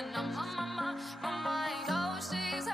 and I'm on my mind, my mind. She's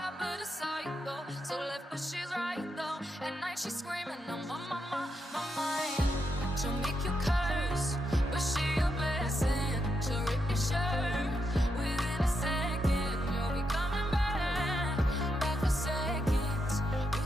so left, but she's right though. At night she's screaming, on my my mind. She'll make you curse, but she a blessing. She'll rip your shirt within a second. You'll be coming back, back for seconds.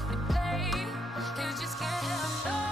We can play, you just can't no,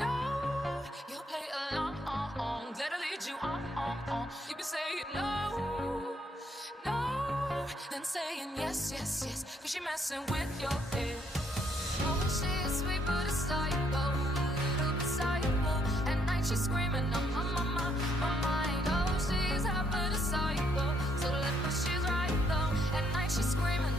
no. You'll play along, let her lead you on on. You be been saying no, no, then saying yes, yes, yes. Cause she messing with your head.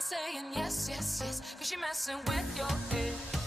saying yes, yes, yes. Cause she messing with your head.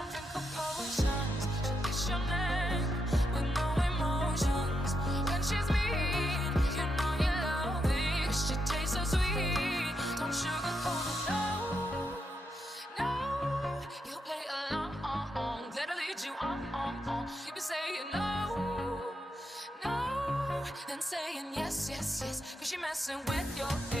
I'm saying yes, yes, yes, cause you're messing with your head.